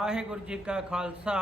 ਵਾਹਿਗੁਰੂ ਜੀ ਕਾ ਖਾਲਸਾ,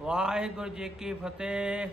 ਵਾਹਿਗੁਰੂ ਜੀ ਕੀ ਫਤਿਹ।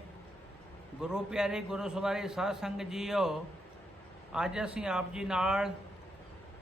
ਗੁਰੂ ਪਿਆਰੇ ਗੁਰੂ ਸਵਾਰੇ ਸਾਧ ਸੰਗਤ ਜੀਓ, ਅੱਜ ਅਸੀਂ ਆਪ ਜੀ ਨਾਲ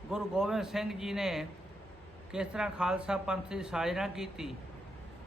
ਗੁਰੂ ਗੋਬਿੰਦ ਸਿੰਘ ਜੀ ਨੇ ਕਿਸ ਤਰ੍ਹਾਂ ਖਾਲਸਾ ਪੰਥ ਦੀ ਸਾਜਨਾ ਕੀਤੀ,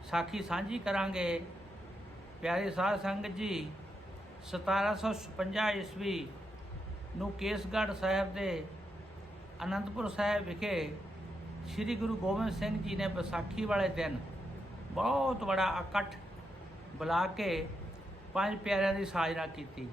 ਸਾਖੀ ਸਾਂਝੀ ਕਰਾਂਗੇ। ਪਿਆਰੇ ਸਾਧ ਸੰਗਤ ਜੀ 1756 ਈਸਵੀ ਨੂੰ ਕੇਸਗੜ੍ਹ ਸਾਹਿਬ ਦੇ ਅਨੰਦਪੁਰ ਸਾਹਿਬ ਵਿਖੇ ਸ੍ਰੀ ਗੁਰੂ ਗੋਬਿੰਦ ਸਿੰਘ ਜੀ ਨੇ ਵਿਸਾਖੀ ਵਾਲੇ ਦਿਨ ਬਹੁਤ ਬੜਾ ਇਕੱਠ ਬੁਲਾ ਕੇ ਪੰਜ ਪਿਆਰਿਆਂ ਦੀ ਸਾਜਨਾ ਕੀਤੀ।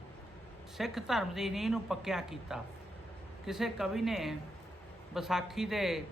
ਸਿੱਖ ਧਰਮ ਦੀ ਨੀਂਹ ਨੂੰ ਪੱਕਿਆ ਕੀਤਾ। ਕਿਸੇ ਕਵੀ ਨੇ ਵਿਸਾਖੀ ਦੇ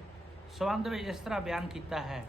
ਸੰਬੰਧ ਵਿੱਚ ਇਸ ਤਰ੍ਹਾਂ ਬਿਆਨ ਕੀਤਾ ਹੈ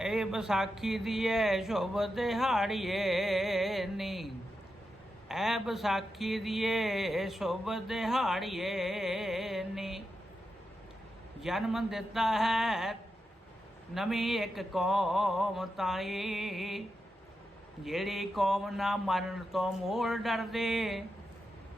ਏ ਵਿਸਾਖੀ ਦੀ ਏ ਸ਼ੋਭ ਦਿਹਾੜੀਏ ਨੀ। ਐ ਵਿਸਾਖੀ ਦੀ ਏ ਸ਼ੁਭ ਦਿਹਾੜੀਏ ਨੀ। ਜਨਮ ਦਿੱਤਾ ਹੈ। ਨਵੀਂ ਇੱਕ ਕੌਮ ਤਾਈ, ਜਿਹੜੀ ਕੌਮ ਨਾ ਮਰਨ ਤੋਂ ਮੂਲ ਡਰਦੇ।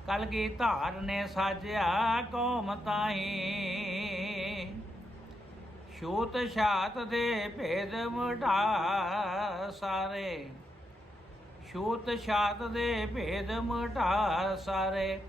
ਕਲਗੀ ਧਾਰ ਨੇ ਸਾਜਿਆ ਕੌਮ ਤਾਈ। ਛੂਤ ਛਾਤ ਦੇ ਭੇਦ ਮਟਾ ਸਾਰੇ। ਛੂਤ ਛਾਤ ਦੇ ਭੇਦ ਮਟਾ ਸਾਰੇ।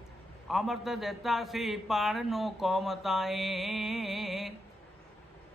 ਅੰਮ੍ਰਿਤ ਦਿੱਤਾ ਸੀ ਪਾਣ ਨੂੰ ਕੌਮ ਤਾਏ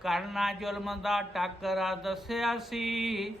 ਕਰਨਾ ਜ਼ੁਲਮ ਦਾ ਟੱਕਰਾ ਦੱਸਿਆ ਸੀ।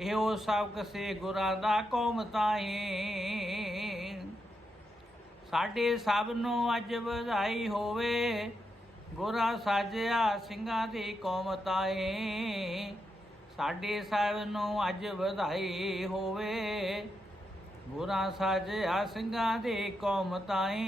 ਇਹ ਉਹ ਸਬਕ ਸੇ ਗੁਰਾਂ ਦਾ ਕੌਮ ਤਾਈ। ਸਾਡੇ ਸਭ ਨੂੰ ਅੱਜ ਵਧਾਈ ਹੋਵੇ। ਗੁਰਾ ਸਾਜਿਆ ਸਿੰਘਾਂ ਦੀ ਕੌਮ ਤਾਏ ਸਾਡੇ ਸਭ ਨੂੰ ਅੱਜ ਵਧਾਈ ਹੋਵੇ। ਗੁਰਾ ਸਾਜਿਆ ਸਿੰਘਾਂ ਦੀ ਕੌਮ ਤਾਈ।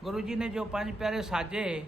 ਗੁਰੂ ਜੀ ਨੇ ਜੋ ਪੰਜ ਪਿਆਰੇ ਸਾਜੇ,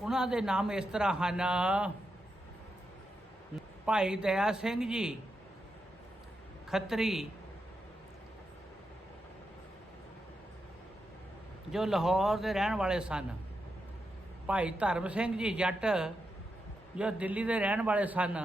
ਉਹਨਾਂ ਦੇ ਨਾਮ ਇਸ ਤਰ੍ਹਾਂ ਹਨ। ਭਾਈ ਦਇਆ ਸਿੰਘ ਜੀ, ਖੱਤਰੀ, ਜੋ ਲਾਹੌਰ ਦੇ ਰਹਿਣ ਵਾਲੇ ਸਨ। ਭਾਈ ਧਰਮ ਸਿੰਘ ਜੀ ਜੱਟ, ਜੋ ਦਿੱਲੀ ਦੇ ਰਹਿਣ ਵਾਲੇ ਸਨ।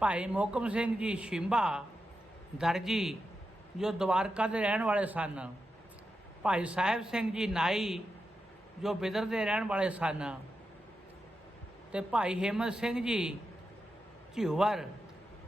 ਭਾਈ ਮੋਕਮ ਸਿੰਘ ਜੀ ਸ਼ਿੰਬਾ, ਦਰਜੀ, ਜੋ ਦਵਾਰਕਾ ਦੇ ਰਹਿਣ ਵਾਲੇ ਸਨ। ਭਾਈ ਸਾਹਿਬ ਸਿੰਘ ਜੀ ਨਾਈ, ਜੋ ਬਿਦਰ ਦੇ ਰਹਿਣ ਵਾਲੇ ਸਨ। ਤੇ ਭਾਈ ਹੇਮਤ ਸਿੰਘ ਜੀ ਝਿਉਵਰ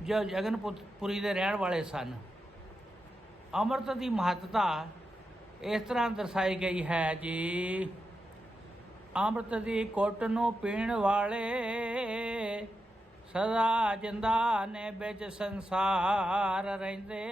ਜੋ ਜਗਨਪੁਰੀ ਦੇ ਰਹਿਣ ਵਾਲੇ ਸਨ। ਅੰਮ੍ਰਿਤ ਦੀ ਮਹੱਤਤਾ ਇਸ ਤਰ੍ਹਾਂ ਦਰਸਾਈ ਗਈ ਹੈ ਜੀ, ਅੰਮ੍ਰਿਤ ਦੀ ਘੁੱਟ ਨੂੰ ਪੀਣ ਵਾਲੇ ਸਦਾ ਜਿੰਦਾ ਨੇ ਵਿੱਚ ਸੰਸਾਰ ਰਹਿੰਦੇ।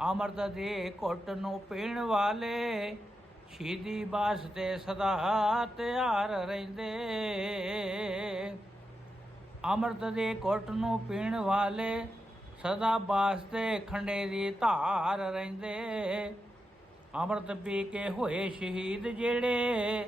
ਅੰਮ੍ਰਿਤ ਦੀ ਘੁੱਟ ਨੂੰ ਪੀਣ ਵਾਲੇ ਸ਼ੀਦੀ ਬਾਸ ਤੇ ਸਦਾ ਤਿਆਰ ਰਹਿੰਦੇ। ਅੰਮ੍ਰਿਤ ਦੇ ਘੁੱਟ ਨੂੰ ਪੀਣ ਵਾਲੇ ਸਦਾ ਬਾਸਤੇ ਖੰਡੇ ਦੀ ਧਾਰ ਰਹਿੰਦੇ। ਅੰਮ੍ਰਿਤ ਪੀ ਕੇ ਹੋਏ ਸ਼ਹੀਦ ਜਿਹੜੇ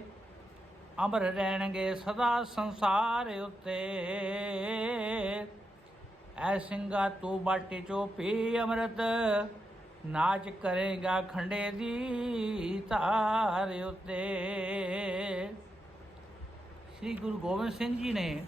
ਅਮਰ ਰਹਿਣਗੇ ਸਦਾ ਸੰਸਾਰ ਉੱਤੇ। ਐ ਸਿੰਘਾ ਤੂੰ ਬਾਟੇ ਚੋ ਪੀ ਅੰਮ੍ਰਿਤ, ਨਾਚ ਕਰੇਗਾ ਖੰਡੇ ਦੀ ਧਾਰ ਉੱਤੇ। ਸ੍ਰੀ ਗੁਰੂ ਗੋਬਿੰਦ ਸਿੰਘ ਜੀ ਨੇ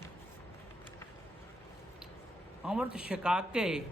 ਅੰਮ੍ਰਿਤ ਛਕਾ ਕੇ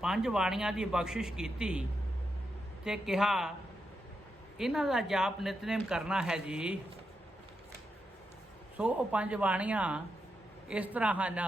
ਪੰਜ ਬਾਣੀਆਂ ਦੀ ਬਖਸ਼ਿਸ਼ ਕੀਤੀ ਤੇ ਕਿਹਾ, ਇਹਨਾਂ ਦਾ ਜਾਪ ਨਿਤਨੇਮ ਕਰਨਾ ਹੈ ਜੀ। ਸੋ ਉਹ ਪੰਜ ਬਾਣੀਆਂ ਇਸ ਤਰ੍ਹਾਂ ਹਨ।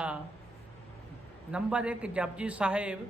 ਨੰਬਰ 1 ਜਪਜੀ ਸਾਹਿਬ,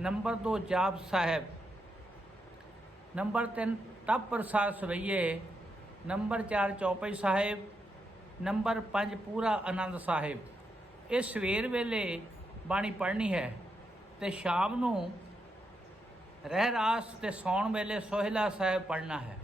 ਨੰਬਰ 2 ਜਾਪ ਸਾਹਿਬ, ਨੰਬਰ 3 ਤਪ ਪ੍ਰਸਾਦ ਸਵਈਏ, ਨੰਬਰ 4 ਚੌਪਈ ਸਾਹਿਬ, ਨੰਬਰ 5 ਪੂਰਾ ਆਨੰਦ ਸਾਹਿਬ। ਇਹ ਸਵੇਰ ਵੇਲੇ ਬਾਣੀ ਪੜ੍ਹਨੀ ਹੈ ਤੇ ਸ਼ਾਮ ਨੂੰ ਰਹਿ ਰਾਸ ਤੇ ਸੌਣ ਵੇਲੇ ਸੋਹਿਲਾ ਸਾਹਿਬ ਪੜ੍ਹਨਾ ਹੈ।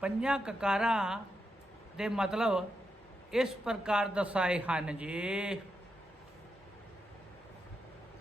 ਪੰਜਾਂ ਕਕਾਰਾਂ ਦੇ ਮਤਲਬ ਇਸ ਪ੍ਰਕਾਰ ਦਸਾਏ ਹਨ ਜੀ।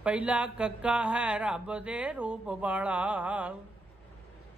ਪਹਿਲਾ ਕੱਕਾ ਹੈ ਰੱਬ ਦੇ ਰੂਪ ਵਾਲਾ।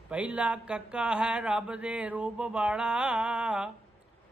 ਪਹਿਲਾ ਕੱਕਾ ਹੈ ਰੱਬ ਦੇ ਰੂਪ ਵਾਲਾ।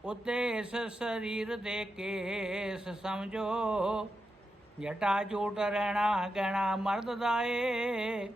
ਉਤੇ ਇਸ ਸਰੀਰ ਦੇ ਕੇਸ ਸਮਝੋ। ਜਟਾ ਝੂਟ ਰਹਿਣਾ ਗਹਿਣਾ ਮਰਦ ਦਾ ਏ।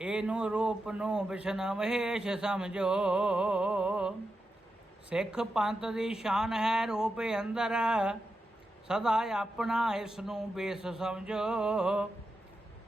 ਇਹਨੂੰ ਰੂਪ ਨੂੰ ਵਿਸ਼ਨ ਮਹੇਸ਼ ਸਮਝੋ। ਸਿੱਖ ਪੰਥ ਦੀ ਸ਼ਾਨ ਹੈ ਰੂਪ ਅੰਦਰ, ਸਦਾ ਆਪਣਾ ਇਸ ਨੂੰ ਬੇਸ ਸਮਝੋ।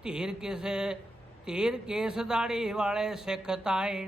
ਧੀਰ ਕਿਸੇ, ਧੀਰ ਕੇਸ ਦਾੜੀ ਵਾਲੇ ਸਿੱਖ ਤਾਏ,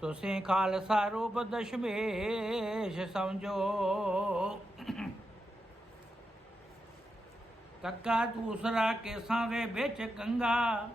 ਤੁਸੀਂ ਖਾਲਸਾ ਰੂਪ ਦਸ਼ਮੇਸ਼ ਸਮਝੋ। ਕੱਕਾ ਦੂਸਰਾ ਕੇਸਾਂ ਦੇ ਵਿੱਚ ਕੰਗਾ,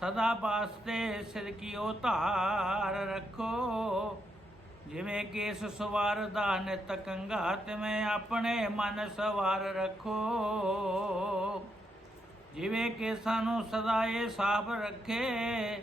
ਸਦਾ ਵਾਸਤੇ ਸਿਰ ਕੀਓ ਧਾਰ ਰੱਖੋ। ਜਿਵੇਂ ਕੇਸ ਸਵਾਰ ਦਾ ਨਿਤ ਕੰਘਾ ਤਿਵੇਂ ਆਪਣੇ ਮਨ ਸਵਾਰ ਰੱਖੋ। ਜਿਵੇਂ ਕੇਸਾਂ ਨੂੰ ਸਦਾ ਇਹ ਸਾਫ਼ ਰੱਖੇ,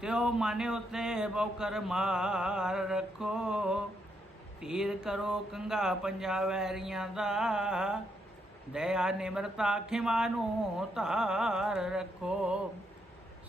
ਤਿਉ ਮਨ ਉਤੇ ਬੌਕਰ ਮਾਰ ਰੱਖੋ। ਤੀਰ ਕਰੋ ਕੰਗਾ ਪੰਜਾ ਵੈਰੀਆਂ ਦਾ, ਦਇਆ ਨਿਮਰਤਾ ਖਿਮਾ ਨੂੰ ਧਾਰ ਰੱਖੋ।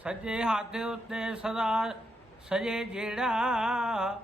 ਸਜੇ ਹੱਥ ਉਤੇ ਸਦਾ, ਸਜੇ ਜਿਹੜਾ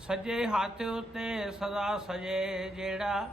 ਸੱਜੇ ਹੱਥ ਉਤੇ ਸਦਾ ਸਜੇ ਜਿਹੜਾ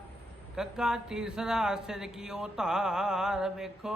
ਕੱਕਾ ਤੀਸਰਾ ਸਿਰ ਕੀ ਉਹ ਧਾਰ ਵੇਖੋ।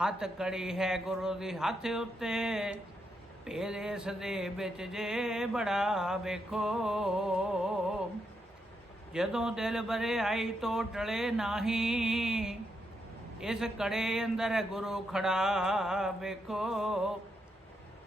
ਹੱਥ ਕੜੀ ਹੈ ਗੁਰੂ ਦੀ ਹੱਥ ਉਤੇ, ਭੇਦ ਇਸ ਦੇ ਵਿੱਚ ਜੇ ਬੜਾ ਵੇਖੋ। ਜਦੋਂ ਦਿਲ ਬਰੇ ਆਈ ਤੋ ਟਲੇ ਨਹੀਂ, ਇਸ ਕੜੇ ਅੰਦਰ ਗੁਰੂ ਖੜਾ ਵੇਖੋ।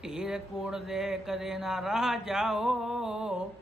ਧੀਰ ਕੂੜ ਦੇ ਕਦੇ ਨਾ ਰਾਹ ਜਾਓ,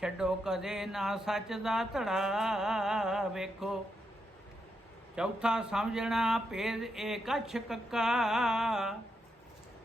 ਛੱਡੋ ਕਦੇ ਨਾ ਸੱਚ ਦਾ ਧੜਾ ਵੇਖੋ। ਚੌਥਾ ਸਮਝਣਾ ਭੇਦ ਏ ਕਛ ਕੱਕਾ।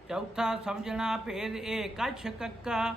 ਚੌਥਾ ਸਮਝਣਾ ਭੇਦ ਏ ਕਛ ਕੱਕਾ।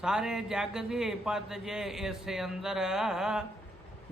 ਸਾਰੇ ਜੱਗ ਦੀ ਪਤ ਜੇ ਇਸ ਅੰਦਰ।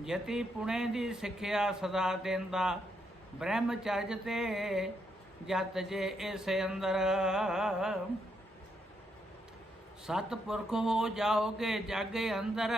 ਜਤੀ ਪੁਣੇ ਦੀ ਸਿੱਖਿਆ ਸਦਾ ਦਿੰਦਾ। ਬ੍ਰਹਮਚਰਜ ਤੇ ਜਤ ਜੇ ਇਸ ਅੰਦਰ। ਸਤਪੁਰਖ ਹੋ ਜਾਓਗੇ ਜਗ ਅੰਦਰ।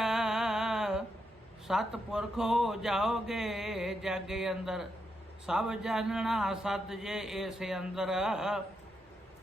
ਸਤਪੁਰਖ ਹੋ ਜਾਓਗੇ ਜਗ ਅੰਦਰ। ਸਭ ਜਾਣਨਾ ਸਤ ਜੇ ਇਸ ਅੰਦਰ।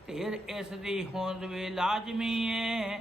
ਧੀਰ ਇਸ ਦੀ ਹੋਂਦ ਵੀ ਲਾਜ਼ਮੀ ਏ।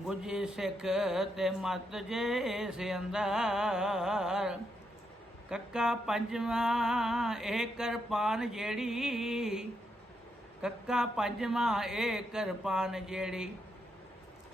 ਗੁਜੀ ਸਿੱਖ ਤੇ ਮਤ ਜੇ ਇਸ ਅੰਦਰ। ਕੱਕਾ ਪੰਜਵਾਂ, ਇਹ ਕਿਰਪਾਨ ਜਿਹੜੀ। ਕੱਕਾ ਪੰਜਵਾਂ, ਇਹ ਕਿਰਪਾਨ ਜਿਹੜੀ।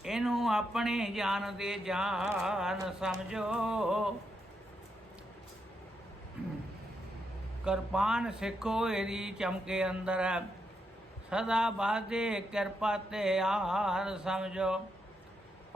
ਇਹਨੂੰ ਆਪਣੇ ਜਾਨ ਦੇ ਜਾਨ ਸਮਝੋ। ਕਿਰਪਾਨ ਸਿੱਖੋ ਇਹਦੀ ਚਮਕੇ ਅੰਦਰ। ਸਦਾ ਬਾਦੇ ਕਿਰਪਾ ਤੇ ਆਰ ਸਮਝੋ।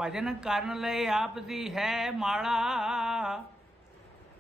ਭਜਨ ਕਰਨ ਲਈ ਆਪ ਦੀ ਹੈ ਮਾਲਾ।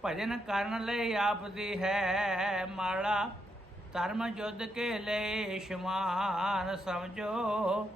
ਭਜਨ ਕਰਨ ਲਈ ਆਪਦੀ ਹੈ, ਮਾਲਾ ਧਰਮ ਯੁੱਧ ਕੇ ਲਈ ਸ਼ਮਾਨ ਸਮਝੋ।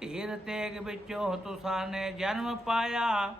ਧੀਰ ਤੇਗ ਵਿੱਚੋਂ ਤੁਸਾਂ ਜਨਮ ਪਾਇਆ।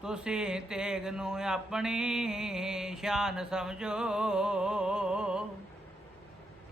ਤੁਸੀਂ ਤੇਗ ਨੂੰ ਆਪਣੀ ਸ਼ਾਨ ਸਮਝੋ।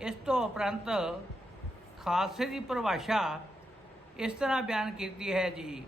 ਇਸ ਤੋਂ ਉਪਰੰਤ ਖਾਲਸੇ ਦੀ ਪਰਿਭਾਸ਼ਾ ਇਸ ਤਰ੍ਹਾਂ ਬਿਆਨ ਕੀਤੀ ਹੈ ਜੀ।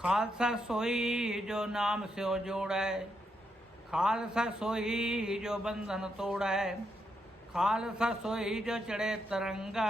ਖਾਲਸਾ ਸੋਈ ਜੋ ਨਾਮ ਸਿਓ ਜੋੜੈ ਖਾਲਸਾ ਸੋਈ ਜੋ ਬੰਧਨ ਤੋੜੈ, ਖਾਲਸਾ ਸੋਈ ਜੋ ਚੜੇ ਤਰੰਗਾ।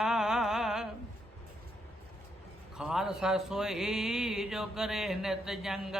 ਖਾਲਸਾ ਸੋਈ ਜੋ ਕਰੇ ਨਿਤ ਜੰਗ,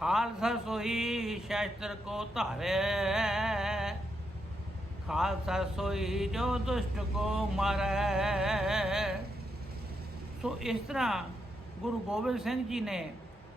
ਖਾਲਸਾ ਸੋਈ ਸ਼ਾਸਤਰ ਕੋ ਧਾਰੇ। ਖਾਲਸਾ ਸੋਈ ਜੋ ਦੁਸ਼ਟ ਕੋ ਮਾਰੈ। ਸੋ ਇਸ ਤਰ੍ਹਾਂ ਗੁਰੂ ਗੋਬਿੰਦ ਸਿੰਘ ਜੀ ਨੇ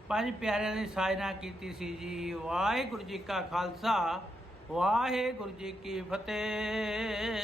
ਪੰਜ ਪਿਆਰਿਆਂ ਦੀ ਸਾਜਨਾ ਕੀਤੀ ਸੀ ਜੀ। ਵਾਹਿਗੁਰੂ ਜੀ ਕਾ ਖਾਲਸਾ, ਵਾਹਿਗੁਰੂ ਜੀ ਕੀ ਫਤਿਹ।